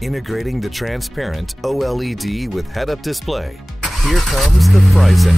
Integrating the transparent OLED with head-up display, here comes the Frizon.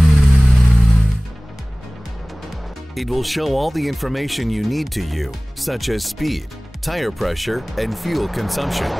It will show all the information you need to you, such as speed, tire pressure, and fuel consumption.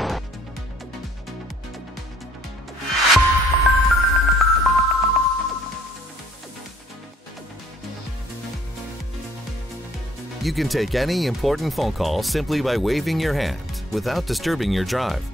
You can take any important phone call simply by waving your hand without disturbing your drive.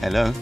Hello,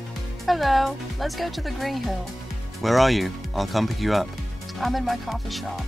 Hello, let's go to the Green Hill. where are you? I'll come pick you up. I'm in my coffee shop.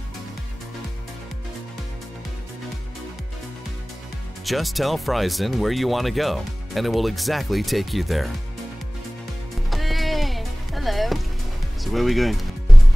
Just tell Frizon where you want to go, and it will exactly take you there. Hey, hello. So where are we going?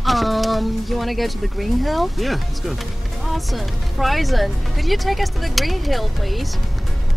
Um, you want to go to the Green Hill? Yeah, let's go. Awesome. Frizon, could you take us to the Green Hill, please?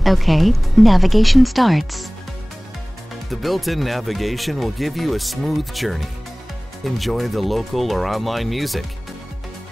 Okay, navigation starts. The built-in navigation will give you a smooth journey. Enjoy the local or online music.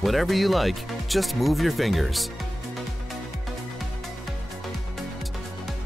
Whatever you like, just move your fingers.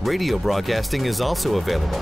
Radio broadcasting is also available.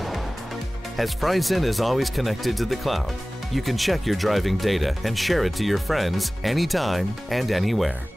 As Frizon is always connected to the cloud, you can check your driving data and share it to your friends anytime and anywhere.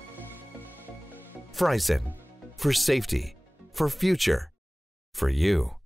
Frizon, for safety, for future, for you.